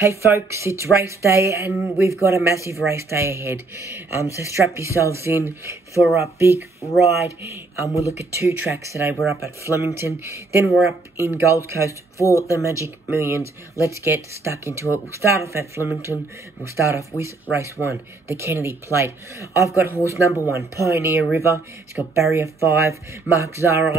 Hey folks, it's race day and we've got a massive race day ahead. Um, so strap yourselves in for a big ride. Um, we'll look at two tracks today. We're up at Flemington, then we're up in Gold Coast for the Magic Millions. Let's get stuck into it. We'll start off at Flemington. We'll start off with race one, the Kennedy Plate. I've got horse number one, Pioneer River. It's got barrier five, Mark Zahra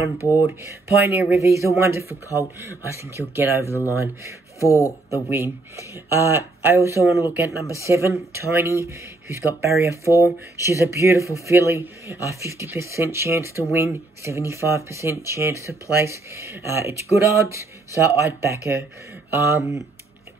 on board. Pioneer River is a wonderful colt. I think he'll get over the line for the win. Uh, I also want to look at number seven, Tiny, who's got barrier four. She's a beautiful filly, uh, 50% chance to win, 75% chance to place. Uh, it's good odds, so I'd back her. Um,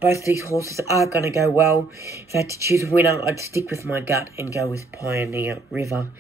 both these horses are going to go well. If I had to choose a winner, I'd stick with my gut and go with Pioneer River.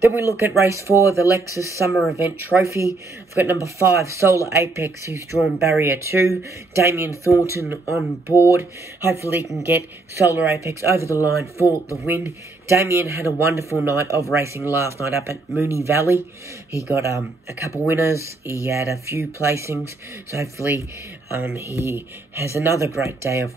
Then we look at race four, the Lexus Summer Event Trophy. I've got number five, Solar Apex, who's drawn barrier two. Damian Thornton on board. Hopefully he can get Solar Apex over the line for the win. Damian had a wonderful night of racing last night up at Moonee Valley. He got um, a couple winners. He had a few placings. So hopefully um, he has another great day of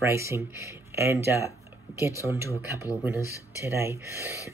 racing and uh, gets on to a couple of winners today.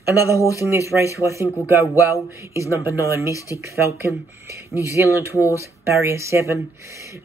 Another horse in this race who I think will go well is number nine, Mystic Falcon. New Zealand horse, barrier seven.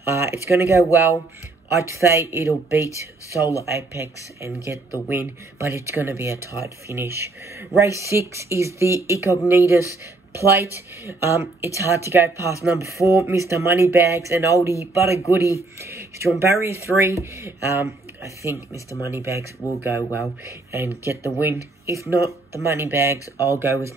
Uh, it's going to go well. I'd say it'll beat Solar Apex and get the win, but it's going to be a tight finish. Race 6 is the Incognitus plate. Um, it's hard to go past number 4, Mr. Moneybags, and oldie, but a goodie. He's drawn barrier 3. Um, I think Mr. Moneybags will go well and get the win. If not, the Moneybags, I'll go with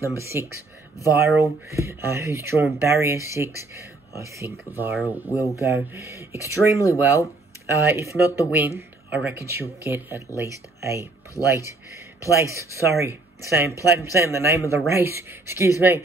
number 6, Viral, uh, who's drawn barrier 6. I think Viral will go extremely well uh, if not the win, I reckon she'll get at least a plate. Place, sorry. Saying plate, saying the name of the race, excuse me.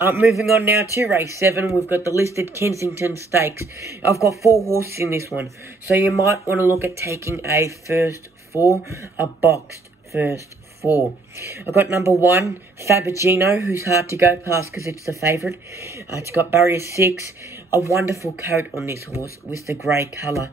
Uh, moving on now to race seven, we've got the listed Kensington Stakes. I've got four horses in this one, so you might want to look at taking a first four, a boxed first four. I've got number one, Fabergino, who's hard to go past because it's the favourite. Uh, it's got barrier six a wonderful coat on this horse with the grey colour.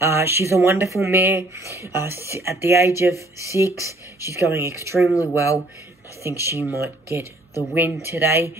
Uh, she's a wonderful mare. Uh, at the age of six, she's going extremely well. I think she might get the win today.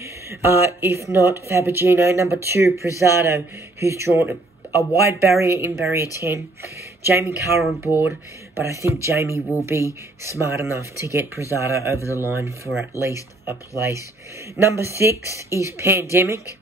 Uh, if not, Fabergino. Number two, Prezado, who's drawn a wide barrier in barrier 10. Jamie Kah on board, but I think Jamie will be smart enough to get Prezado over the line for at least a place. Number six is Pandemic.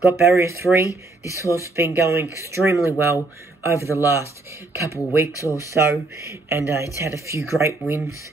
Got barrier three. This horse has been going extremely well over the last couple of weeks or so, and uh, it's had a few great wins,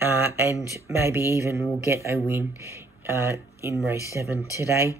uh, and maybe even will get a win uh, in race seven today.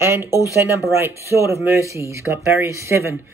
And also number eight, Sword of Mercy. He's got barrier seven.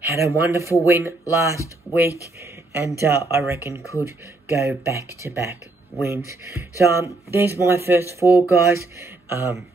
Had a wonderful win last week, and uh, I reckon could go back to back wins. So um, there's my first four guys. Um,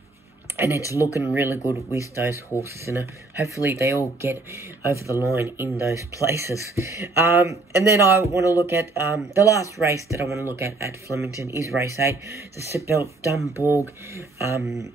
and it's looking really good with those horses and hopefully they all get over the line in those places. Um, and then I want to look at um, the last race that I want to look at at Flemington is race 8 the Seppelt Dumborg um,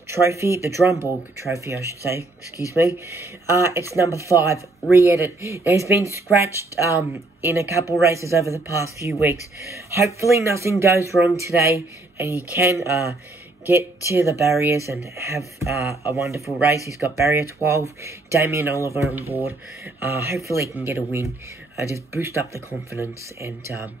trophy the Drumborg trophy I should say excuse me. Uh, it's number 5 re-edit. It's been scratched um, in a couple races over the past few weeks. Hopefully nothing goes wrong today and you can uh, get to the barriers and have uh, a wonderful race. He's got barrier 12, Damien Oliver on board. Uh, hopefully he can get a win. Uh, just boost up the confidence and, um,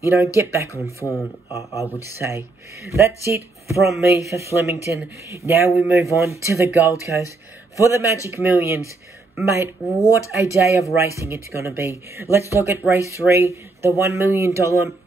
you know, get back on form, I, I would say. That's it from me for Flemington. Now we move on to the Gold Coast for the Magic Millions. Mate, what a day of racing it's going to be. Let's look at race three the $1 million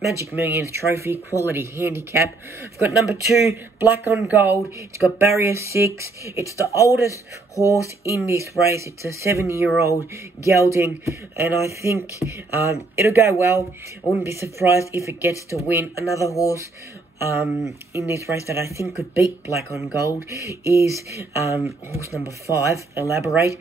Magic Millions Trophy Quality Handicap. I've got number two, Black on Gold. It's got barrier six. It's the oldest horse in this race. It's a seven-year-old gelding, and I think um, it'll go well. I wouldn't be surprised if it gets to win. Another horse um, in this race that I think could beat Black on Gold is um, horse number five, Elaborate.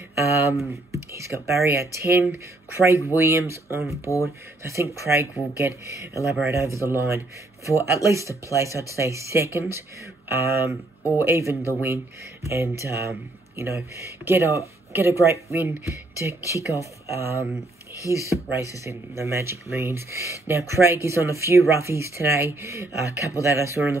Um, he's got barrier 10, Craig Williams on board. So I think Craig will get Elaborate over the line for at least a place, I'd say second, um, or even the win. And, um, you know, get a, get a great win to kick off um, his races in the Magic Millions. Now, Craig is on a few roughies today. A couple that I saw in the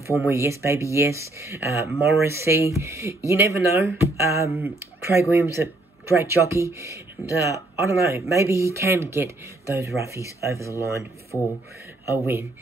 form were Yes Baby Yes, uh, Morrissey. You never know. Um, Craig Williams, a great jockey. And uh, I don't know, maybe he can get those roughies over the line for a win.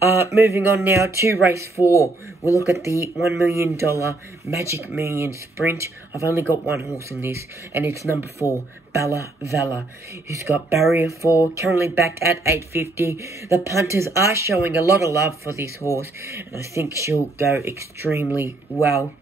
Uh, moving on now to race four. We'll look at the $1 million Magic Million Sprint. I've only got one horse in this, and it's number four, Bella Vella, who's got barrier four, currently backed at 850. The punters are showing a lot of love for this horse, and I think she'll go extremely well.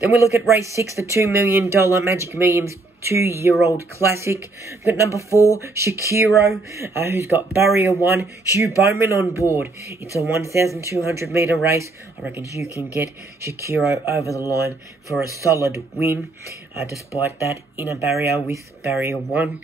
Then we look at race six, the $2 million Magic Millions two-year-old classic. Got number four, Shaquero, uh, who's got barrier one, Hugh Bowman on board. It's a 1,200 metre race. I reckon Hugh can get Shaquero over the line for a solid win, uh, despite that inner barrier with barrier one.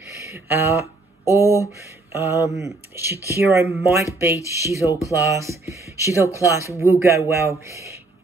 Uh, or um, Shaquero might beat She's All Class. She's All Class will go well.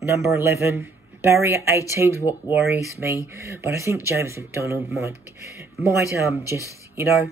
Number 11, Barrier 18 is what worries me, but I think James McDonald might might um just you know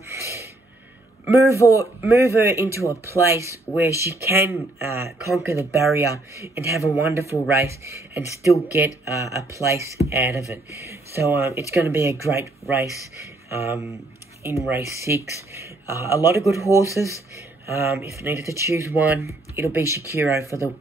move or move her into a place where she can uh, conquer the barrier and have a wonderful race and still get uh, a place out of it. So um, it's going to be a great race um, in race six. Uh, a lot of good horses. Um, if needed to choose one, it'll be Shaquero for the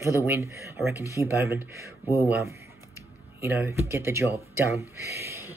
for the win. I reckon Hugh Bowman will, um, you know, get the job done.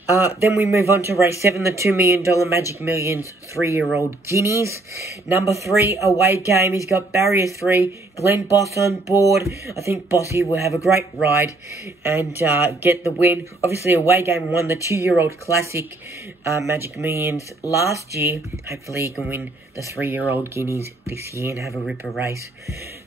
Uh, then we move on to race seven, the $2 million Magic Millions three-year-old Guineas. Number three, away game. He's got barrier three, Glen Boss on board. I think Bossy will have a great ride and uh, get the win. Obviously, away game won the two-year-old Classic uh, Magic Millions last year. Hopefully, he can win the three-year-old Guineas this year and have a ripper race.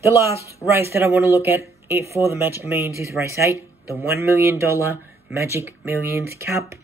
The last race that I want to look at for the Magic Millions is race eight, the $1 million Magic Millions Cup.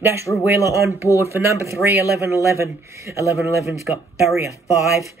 Nash Rawiller on board for number three, 1111. 1111's got barrier five.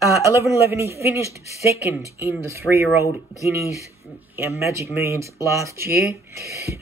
Uh, 1111, he finished second in the three-year-old Guineas uh, Magic Millions last year.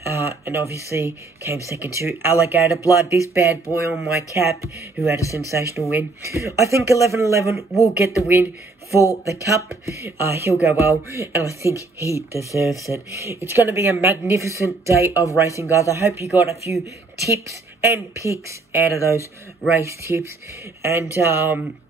Uh, and obviously came second to Alligator Blood, this bad boy on my cap, who had a sensational win. I think 1111 will get the win for the cup. Uh, he'll go well, and I think he deserves it. It's going to be a magnificent day of racing, guys. I hope you got a few tips and picks out of those race tips. And, um,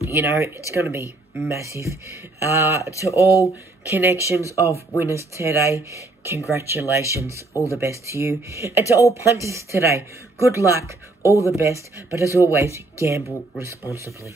you know, it's going to be massive. Uh, to all connections of winners today, congratulations. All the best to you. And to all punters today, good luck. All the best. But as always, gamble responsibly.